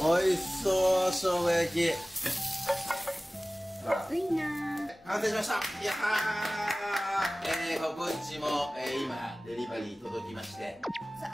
美味しそう生姜焼き。ウインナー完成しました。いやー。えー、ココイチも、えー、今デリバリー届きまして。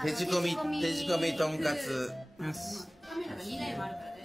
手仕込み手仕込み。とんかつ。カメラが2台もあるからね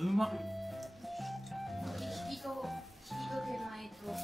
うん。うまっ引きと引きと手前と2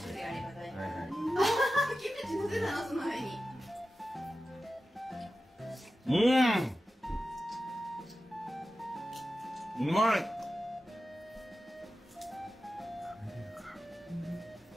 種類あれば大丈夫はいうん。うまい。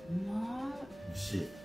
うまい。美味しい。